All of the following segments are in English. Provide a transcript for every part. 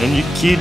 and your kid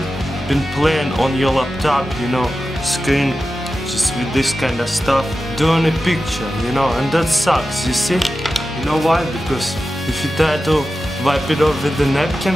been playing on your laptop, you know, screen just with this kind of stuff, doing a picture, you know, and that sucks, you see? You know why? Because if you try to wipe it off with the napkin,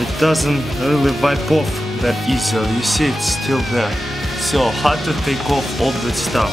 it doesn't really wipe off that easily. You see, it's still there. So hard to take off all that stuff.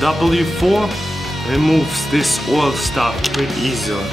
WD-40 removes this oil stuff pretty easily.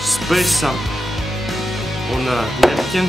Spray some on a napkin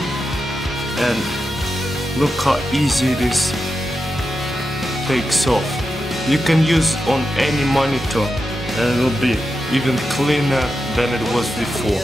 and look how easy this takes off. You can use on any monitor and it'll be even cleaner than it was before.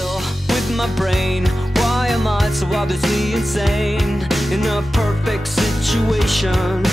With my brain, why am I so obviously insane? In a perfect situation,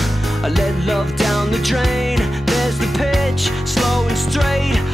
I let love down the drain. There's the pitch, slow and straight.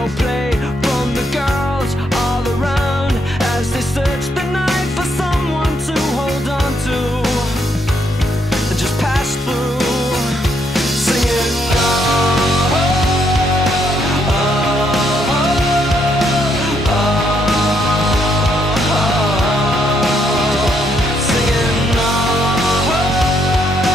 No play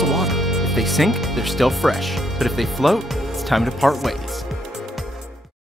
Glass of water. If they sink, they're still fresh. But if they float, it's time to part ways.